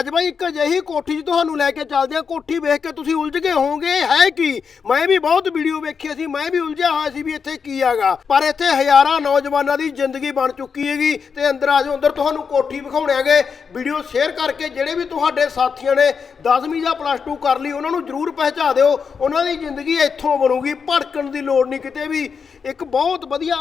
ਅੱਜ ਬਾਈ ਇੱਕ ਅਜਿਹੀ ਕੋਠੀ 'ਚ ਤੁਹਾਨੂੰ ਲੈ ਕੇ ਚੱਲਦੇ ਆ ਕੋਠੀ ਵੇਖ ਕੇ ਤੁਸੀਂ ਉਲਝ ਗਏ ਹੋਵੋਗੇ। ਹੈ ਕੀ? ਮੈਂ ਵੀ ਬਹੁਤ ਵੀਡੀਓ ਵੇਖੀ ਸੀ, ਮੈਂ ਵੀ ਉਲਝਿਆ ਹੋਇਆ ਸੀ ਵੀ ਇੱਥੇ ਕੀ ਹੈਗਾ। ਪਰ ਇੱਥੇ ਹਜ਼ਾਰਾਂ ਨੌਜਵਾਨਾਂ ਦੀ ਜ਼ਿੰਦਗੀ ਬਣ ਚੁੱਕੀ ਹੈਗੀ ਤੇ ਅੰਦਰ ਆ ਜਾਓ, ਅੰਦਰ ਤੁਹਾਨੂੰ ਕੋਠੀ ਵਿਖਾਉਣਾਂਗੇ ਵੀਡੀਓ ਸ਼ੇਅਰ ਕਰਕੇ ਜਿਹੜੇ ਵੀ ਤੁਹਾਡੇ ਸਾਥੀਆਂ ਨੇ 10ਵੀਂ ਜਾਂ ਪਲੱਸ 2 ਕਰ ਲਈ, ਉਹਨਾਂ ਨੂੰ ਜਰੂਰ ਪਹਿਚਾ ਦਿਓ। ਉਹਨਾਂ ਦੀ ਜ਼ਿੰਦਗੀ ਇੱਥੋਂ ਬਣੂਗੀ, ਭੜਕਣ ਦੀ ਲੋੜ ਨਹੀਂ ਕਿਤੇ ਵੀ। ਇੱਕ ਬਹੁਤ ਵਧੀਆ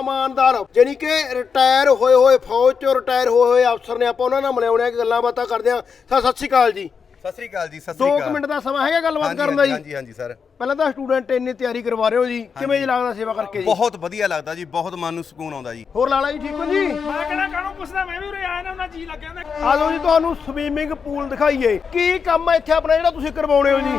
ਇਮਾਨਦਾਰ, ਜਾਣੀ ਕਿ ਰਿਟਾਇਰ ਹੋਏ ਹੋਏ ਫੌਜ ਚੋਂ ਰਿਟਾਇਰ ਹੋਏ ਹੋਏ ਅਫਸਰ ਨੇ ਆਪਾਂ ਉਹਨਾਂ ਨਾਲ ਮਿਲਾਉਣੇ ਆ ਗੱਲਾਂ ਬਾਤਾਂ ਕਰਦੇ ਆ ਸਰ ਸਤਿ ਸ਼੍ਰੀ ਅਕਾਲ ਜੀ। ਸਤਿ ਸ੍ਰੀ ਅਕਾਲ ਜੀ ਸਤਿ 2 ਸ੍ਰੀ ਅਕਾਲ। ਮਿੰਟ ਦਾ ਸਮਾਂ ਹੈਗਾ ਗੱਲਬਾਤ ਕਰਨ ਦਾ ਜੀ? ਹਾਂਜੀ ਹਾਂਜੀ ਸਰ। ਪਹਿਲਾਂ ਤਾਂ ਸਟੂਡੈਂਟ ਇੰਨੀ ਤਿਆਰੀ ਕਰਵਾ ਰਹੇ ਹੋ ਜੀ ਕਿਵੇਂ ਜੀ ਲੱਗਦਾ ਸੇਵਾ ਕਰਕੇ ਜੀ? ਬਹੁਤ ਵਧੀਆ ਲੱਗਦਾ ਜੀ ਬਹੁਤ ਮਨ ਨੂੰ ਸਕੂਨ ਆਉਂਦਾ ਜੀ। ਹੋਰ ਲਾਲਾ ਜੀ ਠੀਕ ਹੋ ਜੀ? ਮੈਂ ਕਿਹੜਾ ਕਾਹਨੂੰ ਪੁੱਛਦਾ ਮੈਂ ਵੀ ਉਰੇ ਆਇਆ ਨਾ ਉਹਨਾਂ ਜੀ ਲੱਗਿਆ ਹੁੰਦਾ ਆ ਜਾਓ ਜੀ ਤੁਹਾਨੂੰ ਸਵੀਮਿੰਗ ਪੂਲ ਦਿਖਾਈਏ। ਕੀ ਕੰਮ ਹੈ ਇੱਥੇ ਆਪਣਾ ਜਿਹੜਾ ਤੁਸੀਂ ਕਰਵਾਉਣੇ ਹੋ ਜੀ?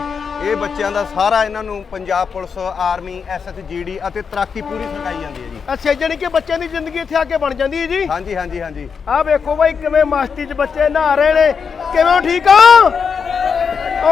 ਇਹ ਬੱਚਿਆਂ ਦਾ ਸਾਰਾ ਇਹਨਾਂ ਨੂੰ ਪੰਜਾਬ ਪੁਲਿਸ ਆਰਮੀ ਐਸਐਸਜੀਡੀ ਅਤੇ ਤਰਾਕੀ ਪੂਰੀ ਸਿਖਾਈ ਜਾਂਦੀ ਹੈ ਜੀ। ਅੱਛਾ ਜਾਣੀ ਕਿ ਬੱਚਿਆਂ ਦੀ ਜ਼ਿੰਦਗੀ ਇੱਥੇ ਆ ਕੇ ਬਣ ਜਾਂਦੀ ਹੈ ਜੀ? ਹਾਂਜੀ ਹਾਂਜੀ ਹਾਂਜੀ। ਆਹ ਵੇਖੋ ਬਾਈ ਕਿਵੇਂ ਮਸਤੀ 'ਚ ਬੱਚੇ ਨਹਾ ਰਹੇ ਨੇ। ਕਿਵੇਂ ਹੋ, ਠੀਕ ਹੋ?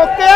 ਓਕੇ?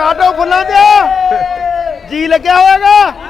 ਕਾਟੋ ਫੁੱਲਾਂ ਤੇ ਜੀ ਲੱਗਿਆ ਹੋਏਗਾ?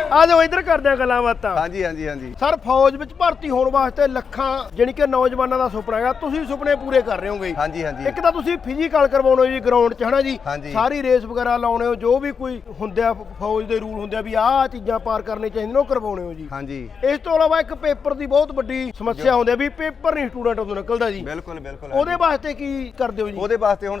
ਆ ਜਾਓ ਇੱਧਰ ਕਰਦੇ ਆ ਗੱਲਾਂ ਬਾਤਾਂ। ਹਾਂਜੀ ਹਾਂਜੀ ਹਾਂਜੀ। ਸਰ ਫੌਜ ਵਿੱਚ ਭਰਤੀ ਹੋਣ ਵਾਸਤੇ ਲੱਖਾਂ ਜਾਣੀ ਕਿ ਨੌਜਵਾਨਾਂ ਦਾ ਸੁਪਨਾ ਹੈਗਾ। ਤੁਸੀਂ ਸੁਪਨੇ ਪੂਰੇ ਕਰ ਰਹੇ ਹੋਗੇ। ਹਾਂਜੀ ਹਾਂਜੀ। ਇੱਕ ਤਾਂ ਤੁਸੀਂ ਫਿਜ਼ੀਕਲ ਕਰਵਾਉਣੇ ਜੀ ਗਰਾਊਂਡ 'ਚ ਹਨਾ ਜੀ। ਸਾਰੀ ਰੇਸ ਵਗੈਰਾ ਲਾਉਣੇ ਹੋ ਜੋ ਵੀ ਕੋਈ ਹੁੰਦੇ ਆ ਫੌਜ ਦੇ ਰੂਲ ਹੁੰਦੇ ਆ ਵੀ ਆਹ ਚੀਜ਼ਾਂ ਪਾਰ ਕਰਨੇ ਚਾਹੀਦੀਆਂ ਨੇ ਉਹ ਕਰਵਾਉਣੇ ਹੋ ਜੀ। ਹਾਂਜੀ। ਇਸ ਤੋਂ ਇਲਾਵਾ ਇੱਕ ਪੇਪਰ ਦੀ ਬਹੁਤ ਵੱਡੀ ਸਮੱਸਿਆ ਹੁੰਦੀ ਹੈ ਵੀ ਪੇਪਰ ਨਹੀਂ ਸਟੂਡੈਂਟ ਤੋਂ ਨਿਕਲਦਾ ਜੀ। ਬਿਲਕੁਲ ਬਿਲਕੁਲ ਉਹਦੇ ਵਾਸਤੇ ਕੀ ਕਰਦੇ ਹੋ ਜੀ? ਉਹਦੇ ਵਾਸਤੇ ਹੁਣ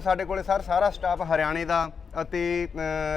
ਸਾਡੇ ਕੋਲੇ ਸਰ ਸਾਰਾ ਸਟਾਫ ਹਰਿਆਣੇ ਦਾ ਅਤੇ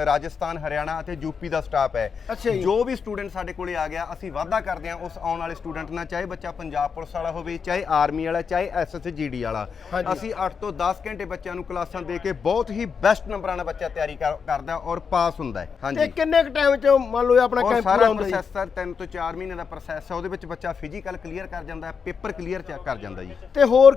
ਰਾਜਸਥਾਨ ਹਰਿਆਣਾ ਅਤੇ ਯੂਪੀ ਦਾ ਸਟਾਫ ਹੈ। ਜੀ। ਵੀ ਸਟੂਡੈਂਟ ਸਾਡੇ ਕੋਲੇ ਆ ਗਿਆ ਅਸੀਂ ਵਾਅਦਾ ਕਰਦੇ ਹਾਂ ਉਸ ਆਉਣ ਵਾਲੇ ਸਟੂਡੈਂਟ ਨਾਲ ਚਾਹੇ ਬੱਚਾ ਪੰਜਾਬ ਪੁਲਿਸ ਵਾਲਾ ਹੋਵੇ ਚਾਹੇ ਆਰਮੀ ਵਾਲਾ ਚਾਹੇ ਐਸਐਸਜੀਡੀ ਵਾਲਾ। ਅਸੀਂ 8 ਤੋਂ 10 ਘੰਟੇ ਬੱਚਿਆਂ ਨੂੰ ਕਲਾਸਾਂ ਦੇ ਕੇ ਬਹੁਤ ਹੀ ਬੈਸਟ ਨੰਬਰਾਂ ਨਾਲ ਬੱਚਾ ਤਿਆਰੀ ਕਰ- ਕਰਦਾ ਔਰ ਪਾਸ ਹੁੰਦਾ ਹੈ। ਤੇ ਹਾਂਜੀ ਕਿੰਨੇ ਕੁ ਟਾਈਮ 'ਚ ਮੰਨ ਲਓ ਆਪਣਾ ਕੈਂਪ ਪੂਰਾ ਹੁੰਦਾ ਪ੍ਰੋਸੈਸ ਸਰ 3 ਤੋਂ 4 ਮਹੀਨੇ ਦਾ ਪ੍ਰੋਸੈਸ ਹੈ ਉਹਦੇ ਵਿੱਚ ਬੱਚਾ ਫਿਜ਼ੀਕਲ ਕਲੀਅਰ ਕਰ ਜਾਂਦਾ ਹੈ ਪੇਪਰ ਕਲੀਅਰ ਚੈੱਕ ਕਰ ਜਾਂਦਾ ਜੀ। ਤੇ ਹੋਰ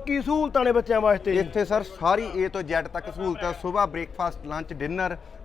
ਕੀ ਸਹੂਲਤਾਂ ਨੇ ਬੱਚਿਆਂ ਵਾਸਤੇ ਇੱਥੇ ਸਰ ਸਾਰੀ A ਤੋਂ Z ਤੱਕ ਸਹੂਲਤ ਹੈ ਸਵੇਰ ਬ੍ਰੇਕਫਾਸਟ ਲੰਚ ਡਿਨਰ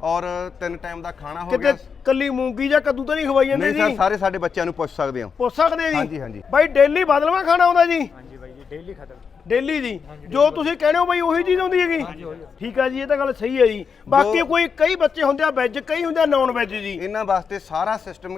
ਔਰ ਤਿੰਨ ਟਾਈਮ ਦਾ ਖਾਣਾ ਹੋ ਗਿਆ। ਕਿਤੇ ਕੱਲੀ ਮੂੰਗੀ ਜਾਂ ਕੱਦੂ ਤਾਂ ਨਹੀਂ ਖਵਾਈ ਜਾਂਦੇ ਨਹੀਂ ਸਰ ਜੀ? ਸਾਰੇ ਸਾਡੇ ਬੱਚਿਆਂ ਨੂੰ ਪੁੱਛ ਸਕਦੇ ਹੋ। ਪੁੱਛ ਸਕਦੇ ਜੀ? ਹਾਂਜੀ, ਹਾਂਜੀ। ਬਾਈ ਡੇਲੀ ਬਦਲਵਾ ਖਾਣਾ ਆਉਂਦਾ ਜੀ? ਹਾਂਜੀ ਬਾਈ ਜੀ ਡੇਲੀ ਖਤਮ। ਡੇਲੀ ਜੀ? ਜੋ ਤੁਸੀਂ ਕਹਿੰਦੇ ਹੋ ਬਾਈ ਉਹੀ ਚੀਜ਼ ਆਉਂਦੀ ਹੈਗੀ। ਠੀਕ ਆ ਜੀ ਇਹ ਤਾਂ ਗੱਲ ਸਹੀ ਹੈ ਜੀ। ਬਾਕੀ ਕੋਈ ਕਈ ਬੱਚੇ ਹੁੰਦੇ ਆ ਵੈਜ ਕਈ ਹੁੰਦੇ ਆ ਨਾਨ ਵੈਜ ਜੀ। ਇਹਨਾਂ ਵਾਸਤੇ ਸਾਰਾ ਸਿਸਟਮ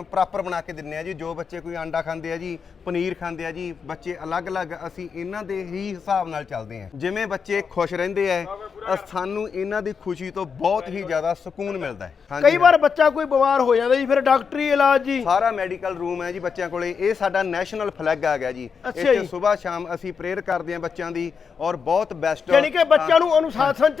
ਪ੍ਰੋਪਰ ਬਣਾ ਕੇ ਦਿੰਨੇ ਆ ਜੀ। ਜੋ ਬੱਚੇ ਕੋਈ ਅੰਡਾ ਖਾਂਦੇ ਆ ਜੀ ਪਨੀਰ ਖਾਂਦੇ ਆ ਜੀ ਬੱਚੇ ਅਲੱਗ-ਅਲੱਗ ਅਸੀਂ ਇਹਨਾਂ ਦੇ ਹੀ ਹਿਸਾਬ ਨਾਲ ਚੱਲਦੇ ਆ। ਜਿਵੇਂ ਬੱਚੇ ਖੁਸ਼ ਰਹਿੰਦੇ ਆ ਅ, ਸਾਨੂੰ ਇਹਨਾਂ ਦੀ ਖੁਸ਼ੀ ਤੋਂ ਬਹੁਤ ਹੀ ਜ਼ਿਆਦਾ ਸਕੂਨ ਮਿਲਦਾ ਹੈ। ਹਾਂਜੀ, ਕਈ ਵਾਰ ਬੱਚਾ ਕੋਈ ਬਿਮਾਰ ਹੋ ਜਾਂਦਾ ਜੀ ਫਿਰ ਡਾਕਟਰੀ ਇਲਾਜ ਜੀ। ਸਾਰਾ ਮੈਡੀਕਲ ਰੂਮ ਹੈ ਜੀ ਬੱਚਿਆਂ ਕੋਲੇ। ਇਹ ਸਾਡਾ ਨੈਸ਼ਨਲ ਫਲੈਗ ਆ ਗਿਆ ਜੀ। ਅੱਛਾ ਇੱਥੇ ਜੀ। ਸਵੇਰ ਸ਼ਾਮ ਅਸੀਂ ਪ੍ਰੇਅਰ ਕਰਦੇ ਹਾਂ ਬੱਚਿਆਂ ਦੀ ਔਰ ਬਹੁਤ ਬੈਸਟ ਯਾਨੀ ਕਿ ਬੱਚਿਆਂ ਨੂੰ ਅਨੁਸ਼ਾਸਨ ਚ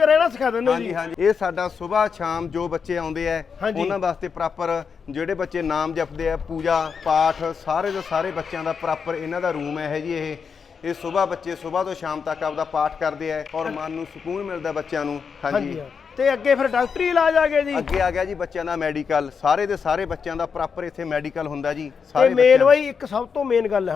ਰਹਿਣਾ ਸਿਖਾ ਦਿੰਦੇ ਹੋ ਹਾਂਜੀ ਜੀ। ਹਾਂਜੀ ਇਹ ਸਾਡਾ ਸਵੇਰ ਸ਼ਾਮ ਜੋ ਬੱਚੇ ਆਉਂਦੇ ਆ ਹਾਂਜੀ। ਉਹਨਾਂ ਵਾਸਤੇ ਪ੍ਰੋਪਰ ਜਿਹੜੇ ਬੱਚੇ ਨਾਮ ਜਪਦੇ ਆ ਪੂਜਾ ਪਾਠ ਸਾਰੇ ਦੇ ਸਾਰੇ ਬੱਚਿਆਂ ਦਾ ਪ੍ਰੋਪਰ ਇਹਨਾਂ ਦਾ ਰੂਮ ਹੈ ਜੀ ਇਹ। ਇਹ ਸਵੇਰ ਬੱਚੇ ਸਵੇਰ ਤੋਂ ਸ਼ਾਮ ਤੱਕ ਆਪਦਾ ਪਾਠ ਕਰਦੇ ਆ ਔਰ ਮਨ ਨੂੰ ਸਕੂਨ ਮਿਲਦਾ ਬੱਚਿਆਂ ਨੂੰ। ਹਾਂਜੀ। ਤੇ ਅੱਗੇ ਫਿਰ ਡਾਕਟਰੀ ਇਲਾਜ ਆ ਗਿਆ ਜੀ। ਅੱਗੇ ਆ ਗਿਆ ਜੀ ਬੱਚਿਆਂ ਦਾ ਮੈਡੀਕਲ। ਸਾਰੇ ਦੇ ਸਾਰੇ ਬੱਚਿਆਂ ਦਾ ਪ੍ਰੋਪਰ ਇੱਥੇ ਮੈਡੀਕਲ ਹੁੰਦਾ ਜੀ। ਤੇ ਸਾਰੇ ਮੇਨ ਬੱਚਿਆਂ ਬਾਈ ਇੱਕ ਸਭ ਤੋਂ ਮੇਨ ਗੱਲ ਹੈ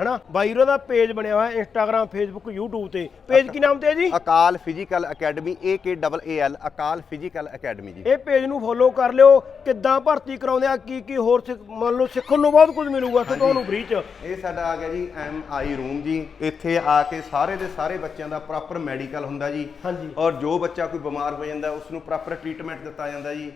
ਹਨਾ। ਬਾਈਰੋ ਦਾ ਪੇਜ ਬਣਿਆ ਹੋਇਆ ਇੰਸਟਾਗ੍ਰam ਫੇਸਬੁੱਕ YouTube ਤੇ। ਪੇਜ ਕੀ ਨਾਮ ਤੇ ਹੈ ਜੀ? Akal physical academy A K double A L Akal physical academy ਜੀ। ਇਹ ਪੇਜ ਨੂੰ ਫੋਲੋ ਕਰ ਲਿਓ। ਕਿੱਦਾਂ ਭਰਤੀ ਕਰਾਉਂਦੇ ਆ ਕੀ ਕੀ ਹੋਰ ਸਿੱਖ- ਮੰਨ ਲਓ ਸਿੱਖਣ ਨੂੰ ਬਹੁਤ ਕੁਝ ਮਿਲੂਗਾ ਇੱਥੇ ਤੁਹਾਨੂੰ ਫ੍ਰੀ ਚ। ਇਹ ਸਾਡਾ ਆ ਗਿਆ ਜੀ ਐਮ ਆਈ ਰੂਮ ਜੀ। ਇੱਥੇ ਆ ਕੇ ਸਾਰੇ ਦੇ ਸਾਰੇ ਬੱਚਿਆਂ ਦਾ ਪ੍ਰੋਪਰ ਮੈਡੀਕਲ ਹੁੰਦਾ ਜੀ। ਹਾਂਜੀ। ਔਰ ਜੋ ਬੱਚਾ ਕੋਈ ਬਿਮਾਰ ਹੋ ਜਾਂਦਾ ਉਸ ਨੂੰ ਪ੍ਰੋਪਰ ਟ੍ਰੀਟਮੈਂਟ ਦਿੱਤਾ ਜਾਂਦਾ ਜੀ।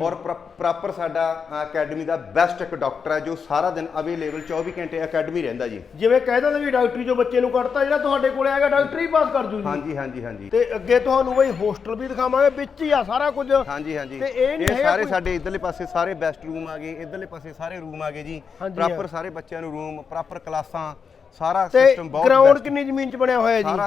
ਔਰ ਪ੍ਰੋਪਰ ਸਾਡਾ ਅਕੈਡਮੀ ਦਾ ਬੈਸਟ ਇੱਕ ਡਾਕਟਰ ਹੈ ਜੋ ਸਾਰਾ ਦਿਨ ਅਵੇਲੇਬਲ 24 ਘੰਟੇ ਅਕੈਡਮੀ ਰਹਿੰਦਾ ਜੀ। ਜਿਵੇਂ ਕਹਿ ਦਿੰਦੇ ਵੀ ਡਾਕਟਰੀ ਜੋ ਬੱਚੇ ਨੂੰ ਕੱਢਤਾ ਜਿਹੜਾ ਤੁਹਾਡੇ ਕੋਲੇ ਆਏਗਾ ਡਾਕਟਰੀ ਪਾਸ ਕਰ ਜੂ ਜੀ। ਹਾਂਜੀ ਹਾਂਜੀ ਹਾਂਜੀ। ਤੇ ਅੱਗੇ ਤੁਹਾਨੂੰ ਬਈ ਹੋਸਟਲ ਵੀ ਦਿਖਾਵਾਂਗੇ ਵਿੱਚ ਹੀ ਆ ਸਾਰਾ ਕੁਝ। ਹਾਂਜੀ ਹਾਂਜੀ। ਤੇ ਇਹ ਨਹੀਂ ਸਾਰੇ ਸਾਡੇ ਇਧਰਲੇ ਪਾਸੇ ਸਾਰੇ ਬੈਸਟ ਰੂਮ ਆ ਗਏ ਇਧਰਲੇ ਪਾਸੇ ਸਾਰੇ ਰੂਮ ਆ ਗਏ ਜੀ। ਪ੍ਰੋਪਰ। ਸਾਰੇ ਬੱਚਿਆਂ ਨੂੰ ਰੂਮ ਪ੍ਰੋਪਰ ਕਲਾਸਾਂ ਸਾਰਾ ਸਿਸਟਮ ਬਹੁਤ ਗਰਾਊਂਡ ਕਿੰਨੀ ਜ਼ਮੀਨ 'ਚ ਬਣਿਆ ਹੋਇਆ ਜੀ? ਸਾਰਾ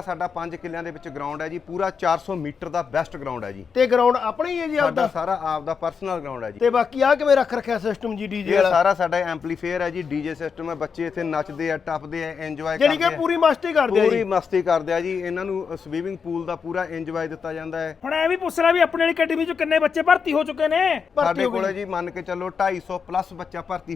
ਸਾਡਾ 5 ਕਿੱਲਿਆਂ ਦੇ ਵਿੱਚ ਗਰਾਊਂਡ ਹੈ ਜੀ ਪੂਰਾ 400 ਮੀਟਰ ਦਾ ਬੈਸਟ ਗਰਾਊਂਡ ਹੈ ਜੀ। ਤੇ ਗਰਾਊਂਡ ਆਪਣਾ ਹੀ ਹੈ ਜੀ ਸਾਡਾ ਆਪਦਾ? ਸਾਰਾ ਆਪ ਦਾ ਪਰਸਨਲ ਗਰਾਊਂਡ ਹੈ ਜੀ। ਤੇ ਬਾਕੀ ਆ ਕਿਵੇਂ ਰੱਖ ਰੱਖਿਆ ਸਿਸਟਮ ਜੀ ਡੀਜੇ ਇਹ ਵਾਲਾ? ਸਾਰਾ ਸਾਡਾ ਐਂਪਲੀਫਾਇਰ ਹੈ ਜੀ ਡੀਜੇ ਸਿਸਟਮ ਹੈ ਬੱਚੇ ਇੱਥੇ ਨੱਚਦੇ ਆ ਟੱਪਦੇ ਆ ਇੰਜੋਏ ਜਿਹੜੀ ਕਰਦੇ ਕਿ ਆ। ਪੂਰੀ ਮਸਤੀ ਕਰਦੇ ਆ ਪੂਰੀ ਜੀ ਮਸਤੀ ਕਰਦੇ ਆ ਜੀ ਇਹਨਾਂ ਨੂੰ ਸਵੀਮਿੰਗ ਪੂਲ ਦਾ ਪੂਰਾ ਇੰਜੋਏ ਦਿੱਤਾ ਜਾਂਦਾ ਹੈ। ਹੁਣ ਐ ਵੀ ਪੁੱਛਣਾ ਵੀ ਆਪਣੇ ਵਾਲੀ ਅਕੈਡਮੀ ਚ ਕਿੰਨੇ ਬੱਚੇ ਭਰਤੀ ਹੋ ਚੁੱਕੇ ਨੇ? ਸਾਡੇ। ਕੋਲੇ ਜੀ। ਮੰਨ ਕੇ ਚੱਲੋ 250 ਪਲੱਸ ਬੱਚਾ ਭਰਤੀ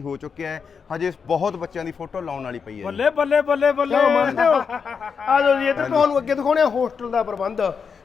ਹੋ ਚੁੱਕਿਆ ਹੈ। ਹਜੇ ਬਹੁਤ ਬੱਚਿਆਂ ਦੀ ਫੋਟੋ ਲਾਉਣ ਵਾਲੀ ਪਈ ਹੈ ਜੀ। ਬੱਲੇ ਬੱਲੇ ਬੱਲੇ ਬੱਲੇ ਲਓ ਮੰਨਦੇ ਹੋ ਆ ਜਾਓ ਜੀ ਇੱਧਰ ਤੁਹਾਨੂੰ ਅੱਗੇ ਦਿਖਾਉਣੇ ਹੋਸਟਲ ਦਾ ਪ੍ਰਬੰਧ।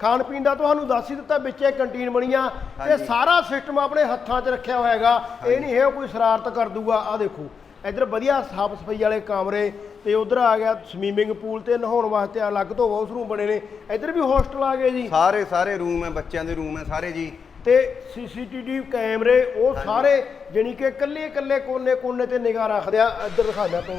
ਖਾਣ ਪੀਣ ਦਾ ਤੁਹਾਨੂੰ ਦੱਸ ਹੀ ਦਿੱਤਾ ਵਿੱਚ ਇਹ ਕੰਟੀਨ ਬਣੀ ਆ। ਤੇ ਸਾਰਾ ਸਿਸਟਮ ਆਪਣੇ ਹੱਥਾਂ 'ਚ ਰੱਖਿਆ ਹੋਇਆ ਹੈਗਾ ਇਹ ਨਹੀਂ ਹੈ ਕੋਈ ਸ਼ਰਾਰਤ ਕਰ ਦੂਗਾ। ਆ ਦੇਖੋ ਇੱਧਰ ਵਧੀਆ ਸਾਫ਼ ਸਫ਼ਾਈ ਵਾਲੇ ਕਮਰੇ ਤੇ ਉਧਰ ਆ ਗਿਆ ਸਵੀਮਿੰਗ ਪੂਲ ਤੇ ਨਹਾਉਣ ਵਾਸਤੇ ਅਲੱਗ ਤੋਂ ਵਾਸ਼ਰੂਮ ਬਣੇ ਨੇ। ਇੱਧਰ ਵੀ ਹੋਸਟਲ ਆ ਗਏ ਜੀ। ਸਾਰੇ ਸਾਰੇ ਰੂਮ ਹੈ ਬੱਚਿਆਂ ਦੇ ਰੂਮ ਹੈ ਸਾਰੇ ਜੀ। ਤੇ ਸੀਸੀਟੀਵੀ ਕੈਮਰੇ ਉਹ ਸਾਰੇ ਜਾਣੀ ਕਿ ਇਕੱਲੇ ਇਕੱਲੇ ਕੋਨੇ ਕੋਨੇ ਤੇ ਨਿਗਾਹ ਰੱਖਦੇ ਆ। ਇੱਧਰ ਦਿਖਾ ਦਿਆ ਤੂੰ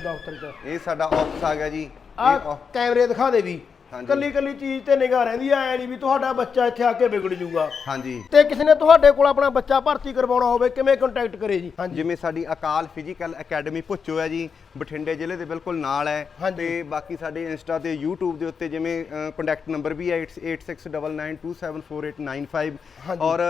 ਦਫ਼ਤਰ 'ਚ। ਇਹ ਸਾਡਾ ਆਫਿਸ ਆ ਗਿਆ ਜੀ। ਆ ਕੈਮਰੇ ਦਿਖਾ ਦੇ ਵੀ। ਕੱਲੀ ਕੱਲੀ ਚੀਜ਼ ਤੇ ਨਿਗਾਹ ਰਹਿੰਦੀ ਆ ਐ ਨਹੀਂ ਵੀ ਤੁਹਾਡਾ ਬੱਚਾ ਇੱਥੇ ਆ ਕੇ ਵਿਗੜ ਜੂਗਾ। ਹਾਂਜੀ। ਤੇ ਕਿਸੇ ਨੇ ਤੁਹਾਡੇ ਕੋਲ ਆਪਣਾ ਬੱਚਾ ਭਰਤੀ ਕਰਵਾਉਣਾ ਹੋਵੇ ਕਿਵੇਂ ਕੰਟੈਕਟ ਕਰੇ ਜੀ? ਜਿਵੇਂ ਸਾਡੀ ਅਕਾਲ ਫਿਜ਼ੀਕਲ ਅਕੈਡਮੀ ਭੁੱਚੋ ਹੈ ਜੀ ਬਠਿੰਡੇ ਜ਼ਿਲ੍ਹੇ ਦੇ ਬਿਲਕੁਲ ਨਾਲ ਹੈ। ਹਾਂਜੀ। ਤੇ ਬਾਕੀ ਸਾਡੇ ਇੰਸਟਾ ਤੇ YouTube ਦੇ ਉੱਤੇ ਜਿਵੇਂ ਕੰਟੈਕਟ ਨੰਬਰ ਵੀ ਹੈ 8699274895 ਔਰ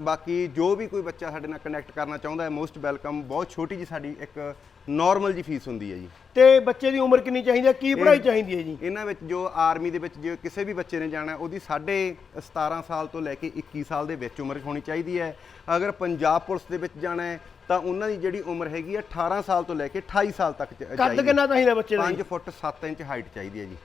ਬਾਕੀ ਜੋ ਵੀ ਕੋਈ ਬੱਚਾ ਸਾਡੇ ਨਾਲ ਕਨੈਕਟ ਕਰਨਾ ਚਾਹੁੰਦਾ ਹੈ ਮੋਸਟ ਵੈਲਕਮ ਬਹੁਤ ਛੋਟੀ ਜੀ ਸਾਡੀ ਇੱਕ ਨਾਰਮਲ ਜੀ ਫੀਸ ਹੁੰਦੀ ਹੈ ਜੀ। ਤੇ ਬੱਚੇ ਦੀ ਉਮਰ ਕਿੰਨੀ ਚਾਹੀਦੀ ਹੈ? ਕੀ ਪੜ੍ਹਾਈ ਚਾਹੀਦੀ ਹੈ ਜੀ? ਇਹਨਾਂ ਵਿੱਚ ਜੋ ਆਰਮੀ ਦੇ ਵਿੱਚ ਜੇ ਕਿਸੇ ਵੀ ਬੱਚੇ ਨੇ ਜਾਣਾ ਹੈ, ਉਹਦੀ ਸਾਢੇ 17 ਸਾਲ ਤੋਂ ਲੈ ਕੇ 21 ਸਾਲ ਦੇ ਵਿੱਚ ਉਮਰ ਹੋਣੀ ਚਾਹੀਦੀ ਹੈ। ਅਗਰ ਪੰਜਾਬ ਪੁਲਿਸ ਦੇ ਵਿੱਚ ਜਾਣਾ ਹੈ ਤਾਂ ਉਹਨਾਂ ਦੀ ਜਿਹੜੀ ਉਮਰ ਹੈਗੀ ਹੈ 18 ਸਾਲ ਤੋਂ ਲੈ ਕੇ 28 ਸਾਲ ਤੱਕ ਕੱਦ ਚਾਹੀਦੀ ਕਿੰਨਾ ਚਾਹੀਦਾ ਬੱਚੇ ਦਾ 5 ਜੀ? ਫੁੱਟ 7 ਇੰਚ ਹਾਈਟ ਚਾਹੀਦੀ ਹੈ ਜੀ।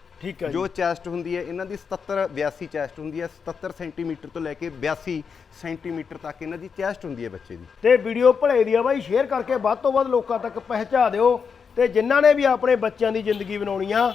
ਠੀਕ ਹੈ ਜੀ ਚੈਸਟ ਹੁੰਦੀ ਹੈ ਇਹਨਾਂ ਦੀ 77 82 ਚੈਸਟ ਹੁੰਦੀ ਹੈ 77 ਸੈਂਟੀਮੀਟਰ ਤੋਂ ਲੈ ਕੇ 82 ਸੈਂਟੀਮੀਟਰ ਤੱਕ ਇਹਨਾਂ ਦੀ ਚੈਸਟ ਹੁੰਦੀ ਹੈ ਬੱਚੇ ਦੀ। ਤੇ ਵੀਡੀਓ ਭਲੇ ਦੀ ਆ ਬਾਈ ਸ਼ੇਅਰ ਕਰਕੇ ਵੱਧ ਤੋਂ ਵੱਧ ਲੋਕਾਂ ਤੱਕ ਪਹੁੰਚਾ ਦਿਓ ਤੇ ਜਿਨ੍ਹਾਂ ਨੇ ਵੀ ਆਪਣੇ ਬੱਚਿਆਂ ਦੀ ਜ਼ਿੰਦਗੀ ਬਣਾਉਣੀ ਆ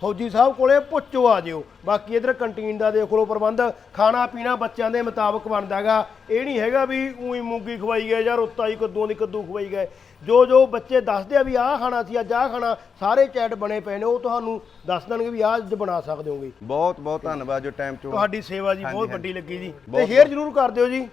ਫੌਜੀ ਸਾਹਿਬ ਕੋਲੇ ਪੁੱਛੋ ਆ ਜਿਓ। ਬਾਕੀ ਇਧਰ ਕੰਟੀਨ ਦਾ ਦੇਖ ਲਓ ਪ੍ਰਬੰਧ। ਖਾਣਾ ਪੀਣਾ ਬੱਚਿਆਂ ਦੇ ਮੁਤਾਬਕ ਬਣਦਾਗਾ ਇਹ ਨਹੀਂ ਹੈਗਾ ਵੀ ਉਹੀ ਮੂੰਗੀ ਖਵਾਈ ਗਏ ਜਾਂ ਰੋਤਾ ਹੀ ਕੱਦੂਆਂ ਦੀ ਕੱਦੂ ਖਵਾਈ ਗਏ। ਜੋ ਜੋ ਬੱਚੇ ਦੱਸਦੇ ਆ ਵੀ ਆਹ ਖਾਣਾ ਸੀ ਅੱਜ ਆਹ ਖਾਣਾ ਸਾਰੇ ਚੈਟ ਬਣੇ ਪਏ ਨੇ ਉਹ ਤੁਹਾਨੂੰ ਦੱਸ ਦੇਣਗੇ ਵੀ ਆਹ ਅੱਜ ਬਣਾ ਸਕਦੇ ਹੋਗੇ। ਬਹੁਤ ਬਹੁਤ ਧੰਨਵਾਦ ਜੋ ਟਾਈਮ ਚੋਂ ਤੁਹਾਡੀ ਸੇਵਾ ਜੀ ਬਹੁਤ। ਵੱਡੀ ਲੱਗੀ ਜੀ। ਤੇ ਸ਼ੇਅਰ ਜ਼ਰੂਰ ਕਰ ਦਿਓ ਜੀ।